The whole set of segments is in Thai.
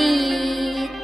นี้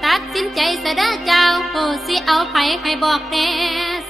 ตัดสินใจเสด็จเจ้าโอ้สิเอาไผให้บอกแน่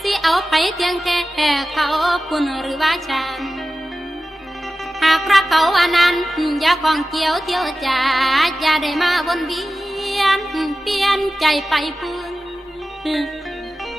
สิเอาไผเพียงแค่เขาคุณหรือว่าฉัน หากรักเขาว่านั้นอย่าของเกี่ยวเที่ยวจาอย่าได้มาวนเวียน เปลี่ยนใจไปพุ่น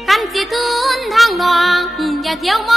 คันสิทุนทางนองอย่าเที่ยวม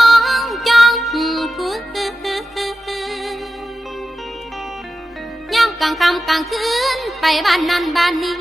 กลางค่ำกลางคืนไปบ้านนั้นบ้านนี้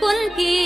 คุณพี่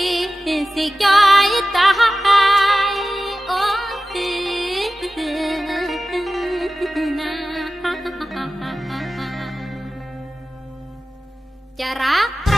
สิจอยตายโอ้ยนะจะรัก